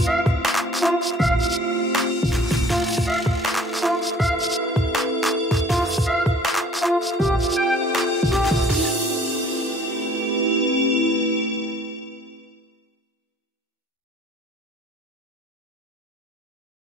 Bye.